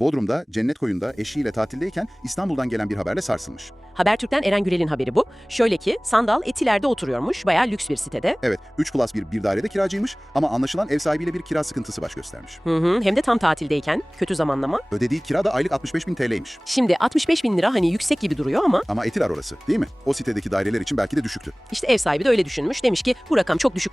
Bodrum'da, Cennet Koyun'da eşiyle tatildeyken İstanbul'dan gelen bir haberle sarsılmış. Habertürk'ten Eren Gürel'in haberi bu. Şöyle ki Sandal Etiler'de oturuyormuş. Bayağı lüks bir sitede. Evet, 3 plus 1 bir dairede kiracıymış ama anlaşılan ev sahibiyle bir kira sıkıntısı baş göstermiş. Hı hı, hem de tam tatildeyken. Kötü zamanlama. Ödediği kira da aylık 65 bin TL'ymiş. Şimdi 65 bin lira hani yüksek gibi duruyor ama Ama Etiler orası değil mi? O sitedeki daireler için belki de düşüktü. işte ev sahibi de öyle düşünmüş. Demiş ki bu rakam çok düşük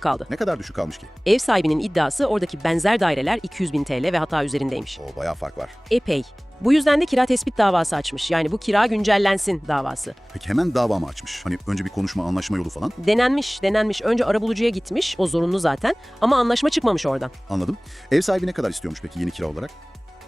kaldı. Ne kadar düşük kalmış ki? Ev sahibinin iddiası oradaki benzer daireler 200 bin TL ve hatta üzerindeymiş. O bayağı fark var. Epey. Bu yüzden de kira tespit davası açmış. Yani bu kira güncellensin davası. Peki hemen dava mı açmış? Hani önce bir konuşma, anlaşma yolu falan. Denenmiş, denenmiş. Önce arabulucuya gitmiş. O zorunlu zaten. Ama anlaşma çıkmamış oradan. Anladım. Ev sahibi ne kadar istiyormuş peki yeni kira olarak?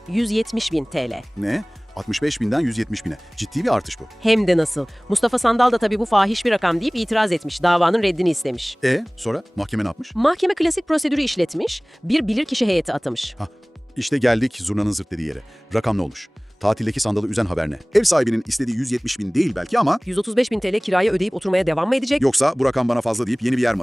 170 bin TL. Ne? 65 binden 170 bine. Ciddi bir artış bu. Hem de nasıl. Mustafa Sandal da tabii bu fahiş bir rakam deyip itiraz etmiş. Davanın reddini istemiş. E sonra mahkeme ne yapmış? Mahkeme klasik prosedürü işletmiş. Bir bilirkişi heyeti atamış. Ha, işte geldik zurnanın zırt dediği yere. Rakam ne olmuş? Tatildeki sandalı üzen haber ne? Ev sahibinin istediği 170 bin değil belki ama 135 bin TL kirayı ödeyip oturmaya devam mı edecek? yoksa bu rakam bana fazla deyip yeni bir yer mi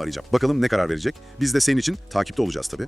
arayacak? Bakalım ne karar verecek? Biz de senin için takipte olacağız tabii.